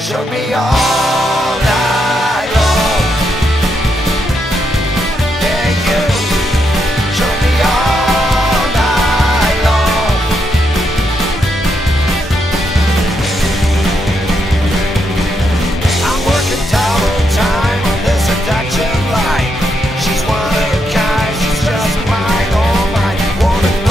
Show me all that